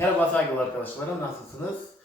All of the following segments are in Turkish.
Merhaba saygılı arkadaşlarım, nasılsınız?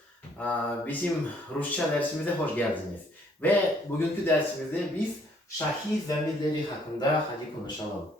Bizim Rusça dersimize hoş geldiniz. Ve bugünkü dersimizde biz şahi zamirleri hakkında hadi konuşalım.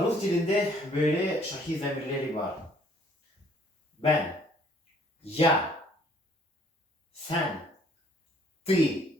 Rus dilinde böyle şahi zamirleri var. Ben, ya, sen, ты,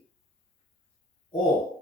o,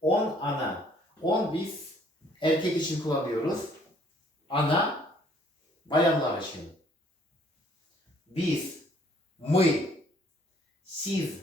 on, ana. On biz erkek için kullanıyoruz. Ana bayanlar için. Biz, мы, siz,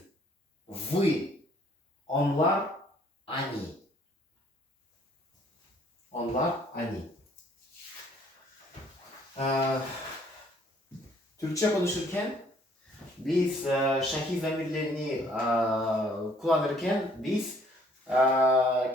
вы, onlar, они. Onlar, они. Ee, Türkçe konuşurken biz e, şahit zamirlerini e, kullanırken biz e,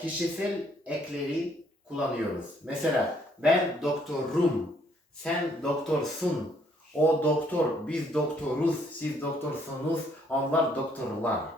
kişisel ekleri kullanıyoruz. Mesela ben doktorum, sen doktorsun, o doktor, biz doktoruz, siz doktorsunuz, onlar doktorlar.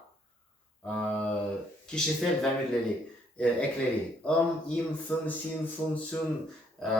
Ee, kişisel zamirleri, e, ekleri, ım, im, sın, sin, sun, sun e,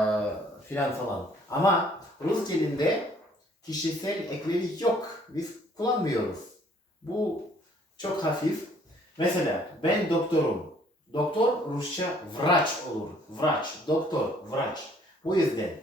filan falan. Ama Rus dilinde kişisel ekleri yok. Biz kullanmıyoruz. Bu çok hafif. Mesela ben doktorum. Doktor Rusça vraç olur. Vraç, doktor, vraç. Bu yüzden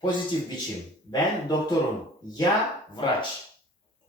pozitif biçim. Ben doktorum. Ya vraç.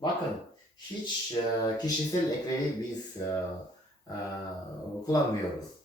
Bakın hiç e, kişisel ekleri biz e, e, kullanmıyoruz.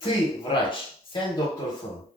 Ты врач. Sen doktorsun.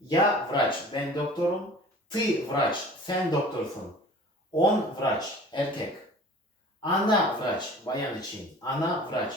Я врач. Ben doktorum. Ты врач. Sen doktorsun. Он врач. Erkek. Ana врач. Bayan için. Ana врач.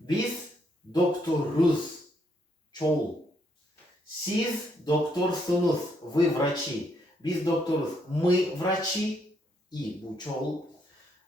Biz doktoruz. Çoğul. Siz doktorsunuz. Вы врачи. Biz doktoruz. Мы врачи. И çoğul.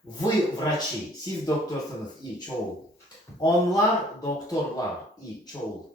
Вы врачи. Siz doktorsunuz. И çoğul. Onlar doktorlar. И çoğul.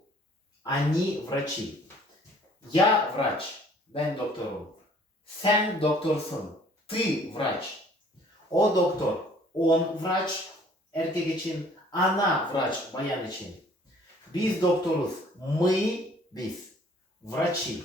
Они врачи. Я врач. Ben doktorum. Sen doktorsun. Ты врач. O doktor. Он врач. Için. Она врач. Için. Biz doktoruz. Мы biz. Врачи.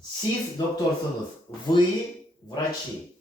Siz doktorsunuz. Вы врачи.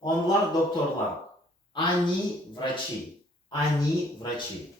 Onlar doktorlar. Они врачи. Они врачи.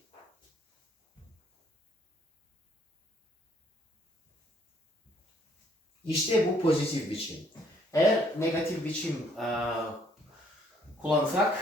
İşte bu pozitif biçim. Eğer negatif biçim e, kullansak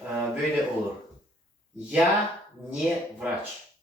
e, böyle olur. Я не врач.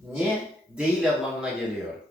Ne değil anlamına geliyor.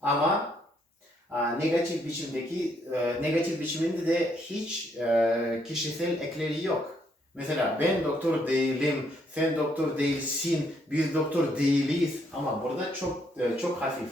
Ama e, negatif biçimdeki e, negatif biçiminde de hiç e, kişisel ekleri yok. Mesela ben doktor değilim, sen doktor değilsin, biz doktor değiliz. Ama burada çok e, çok hafif.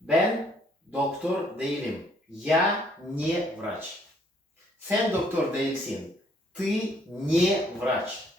Ben doktor değilim. Я не врач. Sen doktor değilsin. Ты не врач.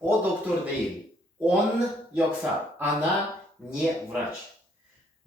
O doktor değil. Он yoksa она не врач.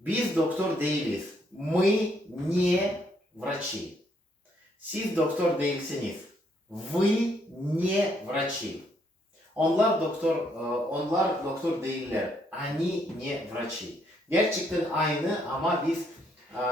Biz doktor değiliz. Мы не врачи. Siz doktor değilsiniz. Вы не врачи. Onlar doktor, e, onlar doktor değiller. Они не врачи. Gerçekten aynı ama biz e,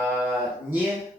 ne e,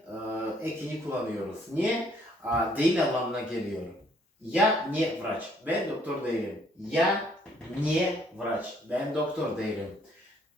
ekini kullanıyoruz. Ne e, değil anlamına geliyor. Я не врач. Ben doktor değilim. Я не врач. Ben doktor değilim.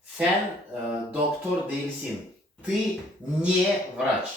Sen e, doktor değilsin. Ты не врач.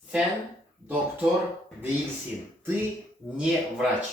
Sen doktor değilsin. Ты не врач.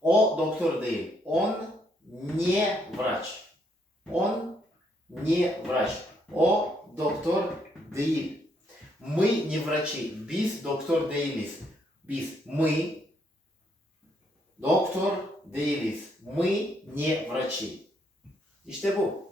O doktor değil. Он не врач. Он не врач. O doktor değil. Мы не врачи. Biz doktor değiliz. Biz, мы doktor değiliz. Мы не врачи. İşte bu.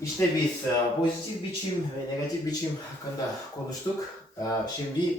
İşte biz e, pozitif biçim ve negatif biçim hakkında konuştuk. E, Şimdi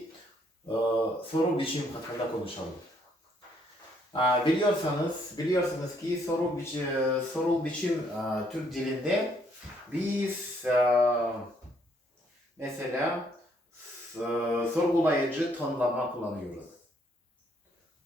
e, soru biçim hakkında konuşalım. Biliyorsanız, biliyorsunuz ki soru biçim, soru biçim Türk dilinde biz mesela sorgulayıcı tonlama kullanıyoruz.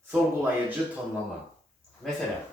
Sorgulayıcı tonlama. Mesela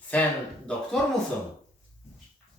sen doktor musun?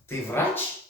Ты врач?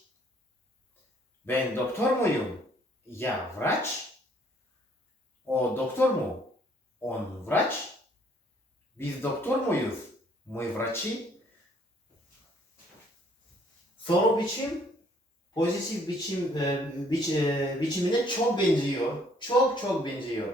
Ben doktor muyum? Я врач. O doktor mu? Он врач. Biz doktor muyuz? Мы врачи. Soru biçim pozitif biçim e, biç, e, biçimine çok benziyor. Çok çok benziyor.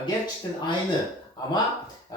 E, Gerçekten aynı ama e,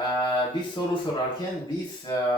biz soru sorarken biz e,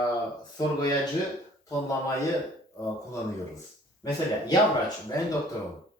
sorgulayıcı tonlamayı e, kullanıyoruz. Mesela ya врач, ben doktorum.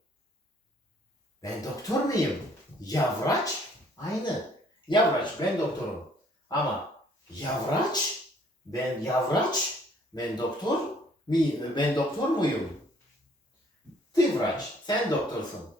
Ben doktor muyum? Ya врач? Aynı. Ya врач, ben doktorum. Ama ya врач, ben ya врач, ben doktor mi, ben doktor muyum? Ты врач, sen doktorsun.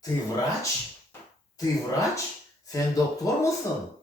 Ты врач, ты врач, sen doktor musun?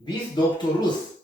Biz doktoruz.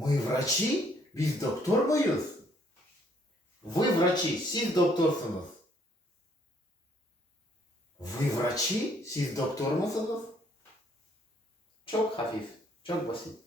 Мы врачи, biz doktor muyuz? Вы врачи, siz doktorsunuz. Вы врачи, siz doktor musunuz? Çok hafif, çok basit.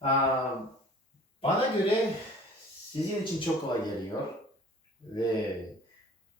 Aa, bana göre sizin için çok kolay geliyor ve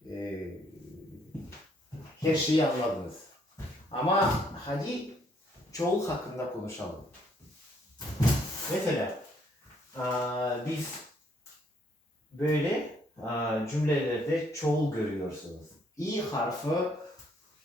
e, her şeyi anladınız. Ama hadi çoğul hakkında konuşalım. Mesela aa, biz böyle aa, cümlelerde çoğul görüyorsunuz. İ harfi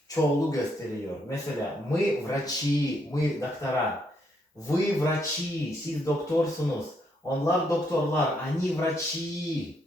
çoğulu gösteriyor. Mesela мы врачи, мы доктора. Вы врачи, siz doktorsunuz. Onlar doktorlar, они врачи.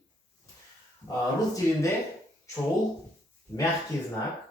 Aa, Rus dilinde çoğul mягкий znak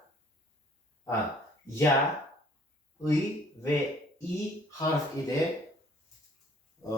a, ya, i ve i harf ile e,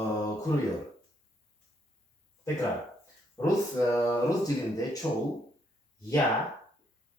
kuruyor. Tekrar. Rus e, Rus dilinde çoğul ya,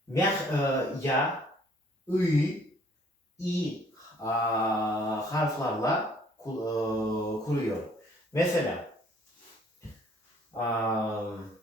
mях, e, ya, i, i a, harflarla ku- e, kuruyor. Mesela am,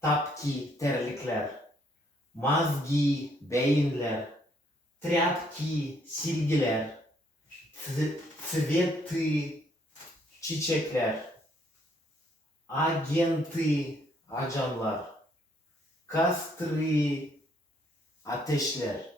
tapki, terlikler, mazgi, beyinler, trapki, silgiler, ц- цветы, çiçekler, agenti, ajanlar, kastri, ateşler.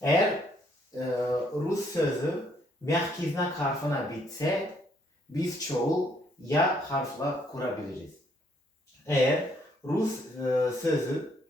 Eğer e, Rus sözü merkeznak harfına bitse biz çoğul ya harfla kurabiliriz. Eğer Rus e, sözü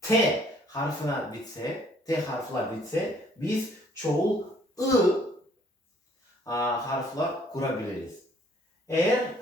T harfına bitse, T harfla bitse biz çoğul ı harfler kurabiliriz. Eğer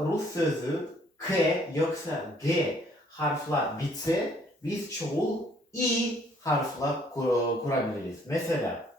Rus sözü K yoksa G harfla bitse biz çoğul i harfla kur kurabiliriz. Mesela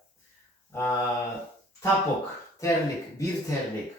tapok, terlik, bir terlik,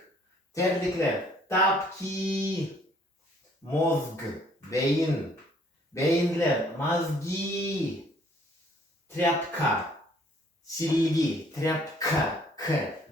terlikler, tapki, mozg, beyin, beyinler, mazgi, trapka, silgi, trapka, k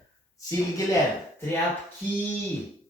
silgiler, trapki.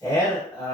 Eğer e,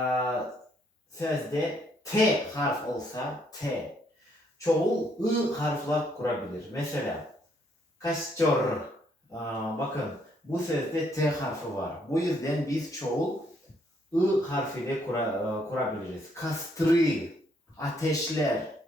sözde T harf olsa T çoğul I harfla kurabilir. Mesela kaçıyor. E, bakın bu sözde T harfi var. Bu yüzden biz çoğul I harfiyle kura, e, kurabiliriz. Kastri, ateşler.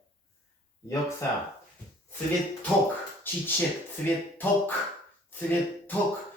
Yoksa Svetok, çiçek, svetok Tvetok.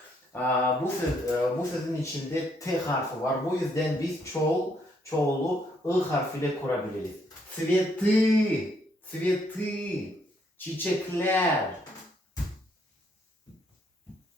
Bu, söz, e, bu sözün içinde T harfi var. Bu yüzden biz çoğul, çoğulu I harfiyle kurabiliriz. Sveti, sveti, çiçekler.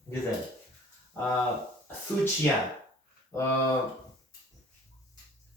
Güzel. Suçya.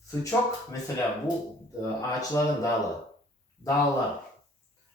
Suçok mesela bu e, ağaçların dalı. Dallar.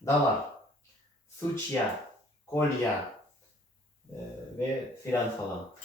Dalar. Suçya. Kolya ve filan falan.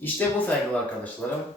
İşte bu saygılı arkadaşlarım.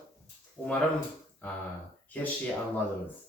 Umarım aa, her şeyi anladınız.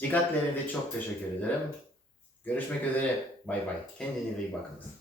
Dikkatlerinize çok teşekkür ederim. Görüşmek üzere. Bay bay. Kendinize iyi bakınız.